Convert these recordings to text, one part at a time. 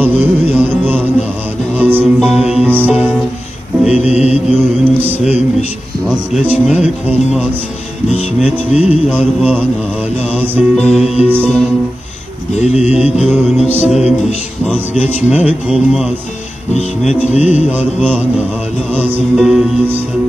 Vefalı yar bana lazım değilsen Deli gönül sevmiş vazgeçmek olmaz. Mihmetli yar bana lazım değilsen Deli gönül sevmiş vazgeçmek olmaz. Mihmetli yar bana lazım değilsen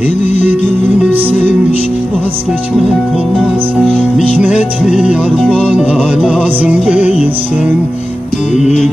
Deli gönül sevmiş vazgeçmek olmaz. Mihnetli yar bana lazım değilsen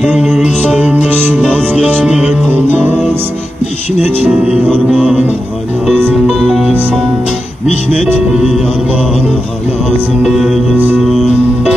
gönül sevmiş vazgeçmek olmaz Mihnetli yar bana lazım değilsen Mihnetli yar bana lazım değilsen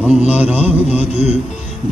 kanlar ağladı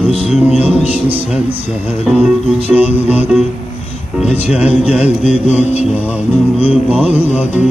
Gözüm yaşı sel sel oldu çağladı. Ecel geldi dört yanımı bağladı.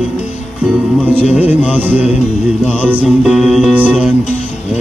Kılma cenazemi lazım değilsen?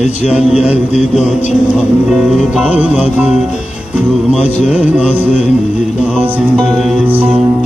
Ecel geldi dört yanımı bağladı. Kılma cenazemi lazım değilsen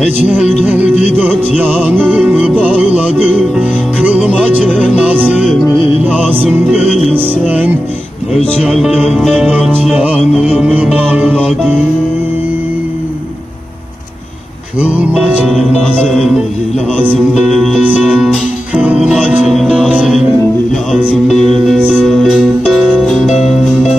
Ecel geldi dört yanımı bağladı. Kılma cenazemi lazım değilsen Ecel geldi dört yanımı bağladı. Kılma cenazemi lazım değilsen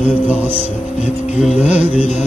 sevdası hep güller ile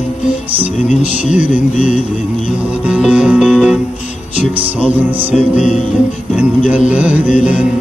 Senin şiirin dilin yadeler ile Çık salın sevdiğim engeller ile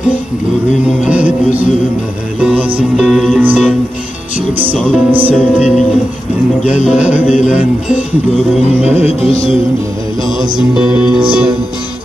Görünme gözüme lazım değilsen. Çık salın sevdiğim engeller ile Görünme gözüme lazım değilsen.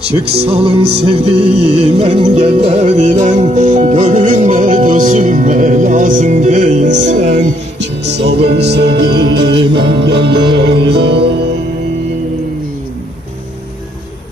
Çık salın sevdiğim engeller ile Görünme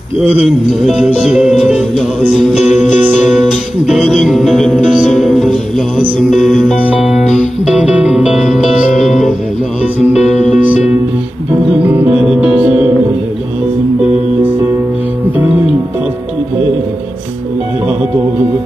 Görünme gözüme lazım değilsen Görünme gözüme lazım değilsen Görünme gözüme lazım değilsen Görünme gözüme lazım değilsen Gönül kalk gidelim sılaya doğru.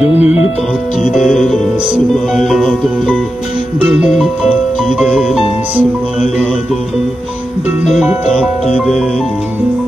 Gönül kalk gidelim sılaya doğru. Gönül kalk gidelim sılaya doğru. Gönül kalk gidelim